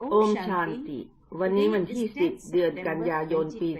โอมชานติ วันนี้วันที่ 10 เดือนกันยายนปี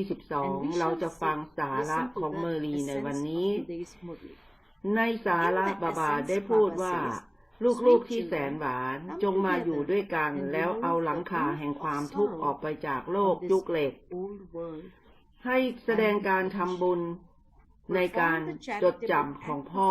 2022 เราจะฟังสาระของเมอรีในวันนี้ ในสาระบาบาได้พูดว่า ลูกๆที่แสนหวานจงมาอยู่ด้วยกันแล้วเอาหลังคาแห่งความทุกข์ออกไปจากโลกยุคเหล็ก ให้แสดงการทำบุญในการจดจำของพ่อ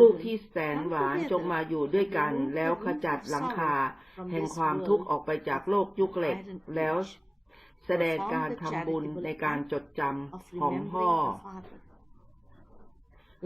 ลูกๆที่แสนหวานจงมาอยู่ด้วยกัน แล้วขจัดหลังคา แห่งความทุกข์ออกไปจากโลกยุคเหล็กแล้วแสดงการทำบุญในการจดจำของพ่อ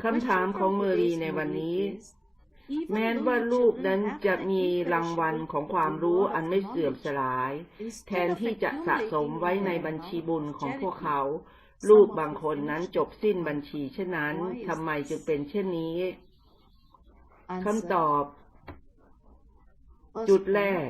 คำถามของเมอรีในวันนี้ แม้ว่าลูกนั้นจะมีรางวัลของความรู้อันไม่เสื่อมสลาย แทนที่จะสะสมไว้ในบัญชีบุญของพวกเขา ลูกบางคนนั้นจบสิ้นบัญชีเช่นนั้นทำไมจึงเป็นเช่นนี้คำตอบ จุดแรก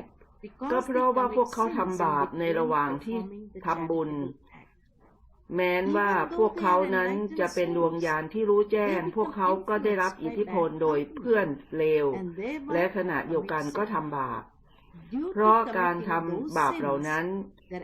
ก็เพราะว่าพวกเขาทำบาปในระหว่างที่ทำบุญ แม้นว่าพวกเขานั้นจะเป็นดวงญาณที่รู้แจ้ง พวกเขาก็ได้รับอิทธิพลโดยเพื่อนเลวและขณะเดียวกันก็ทำบาป เพราะการทำบาปเหล่านั้น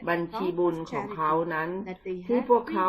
บัญชีบุญของเขานั้น ที่พวกเขา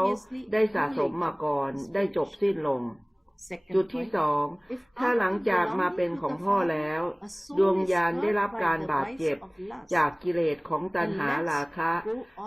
ได้สะสมมาก่อนได้จบสิ้นลง จุดที่สอง ถ้าหลังจากมาเป็นของพ่อแล้ว ดวงญาณได้รับการบาดเจ็บ จากกิเลสของตัณหาราคะ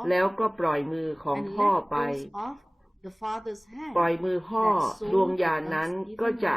แล้วก็ปล่อยมือของพ่อไป ปล่อยมือพ่อดวงญาณนั้นก็จะ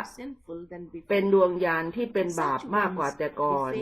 เป็นดวงญาณที่เป็นบาปมากกว่าแต่ก่อน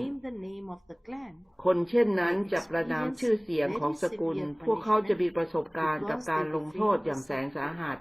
คนเช่นนั้นจะประนามชื่อเสียงของสกุล พวกเขาจะมีประสบการณ์กับการลงโทษอย่างแสนสาหัส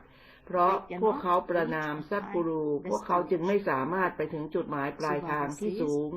เพราะพวกเขาประนามสัตกูรู พวกเขาจึงไม่สามารถไปถึงจุดหมายปลายทางที่สูง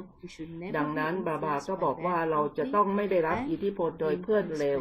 ดังนั้นบาบาก็บอกว่าเราจะต้องไม่ได้รับอิทธิพลโดยเพื่อนเลว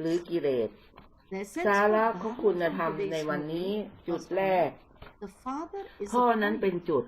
หรือกิเลส สาระของคุณธรรมในวันนี้ จุดแรก พ่อนั้นเป็นจุด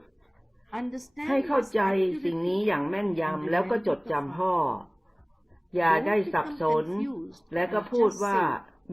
ให้เข้าใจสิ่งนี้อย่างแม่นยำแล้วก็จดจำพ่อ อย่าได้สับสน และก็พูดว่า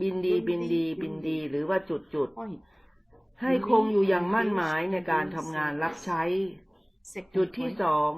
บินดีบินดีบินดีหรือว่าจุดจุดๆให้คงอยู่อย่างมั่นหมายในการทำงานรับใช้ จุดที่สอง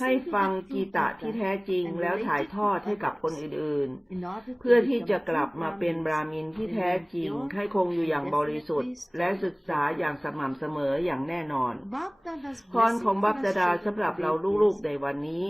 ให้ฟังกีตะที่แท้จริงแล้วถ่ายทอดให้กับคนอื่นๆ เพื่อที่จะกลับมาเป็นบรามินที่แท้จริง ให้คงอยู่อย่างบริสุทธิ์ และศึกษาอย่างสม่ำเสมออย่างแน่นอนพรของบัพดาดาสำหรับเราลูกๆในวันนี้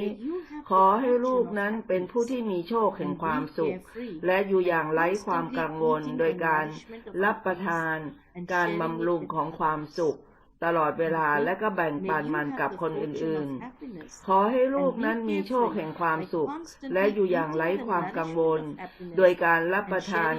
ขอให้ลูกนั้นเป็นผู้ที่มีโชคแห่งความสุข และอยู่อย่างไร้ความกังวล โดยการรับประทานการบำรุงของความสุข ตลอดเวลาและก็แบ่งปันมันกับคนอื่นๆ ขอให้ลูกนั้นมีโชคแห่งความสุข และอยู่อย่างไร้ความกังวล โดยการรับประทาน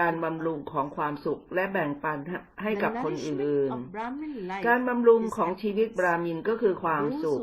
การบำรุงของความสุขและแบ่งปันให้กับคนอื่นๆ การบำรุงของชีวิตบรามินก็คือความสุข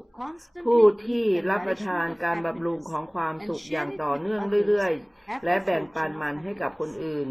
ผู้ที่รับประทานการบำรุงของความสุขอย่างต่อเนื่องเรื่อยๆ และแบ่งปันมันให้กับคนอื่น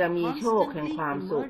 จะมีโชคแห่งความสุข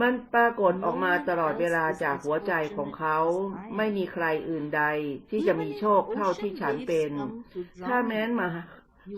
มันปรากฏออกมาตลอดเวลาจากหัวใจของเขา ไม่มีใครอื่นใดที่จะมีโชคเท่าที่ฉันเป็น ถ้าแม้นมา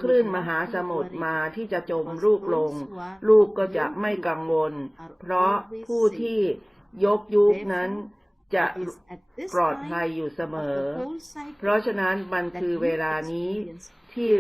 คลื่นมหาสมุทรมาที่จะจมลูกลง ลูกก็จะไม่กังวล เพราะผู้ที่ยกยุคนั้นจะปลอดภัยอยู่เสมอ เพราะฉะนั้นมันคือเวลานี้ ที่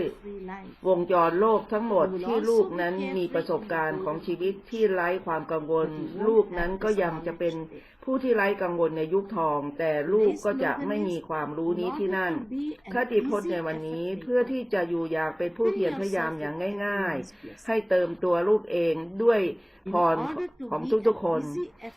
วงจรโลกทั้งหมดที่ลูกนั้นมีประสบการณ์ของชีวิตที่ไร้ความกังวล ลูกนั้นก็ยังจะเป็น ผู้ที่ไร้กังวลในยุคทอง แต่ลูกก็จะไม่มีความรู้นี้ที่นั่นคติพจน์ในวันนี้เพื่อที่จะอยู่อยากเป็นผู้เพียรพยายามอย่างง่าย ๆ ให้เติมตัวลูกเองด้วยพรของทุกๆคน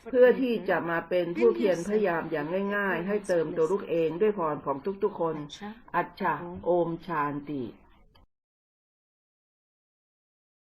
เพื่อที่จะมาเป็นผู้เพียรพยายามอย่างง่าย ๆ ให้เติมตัวลูกเองด้วยพรของทุกๆคน อัจฉะโอมชานติ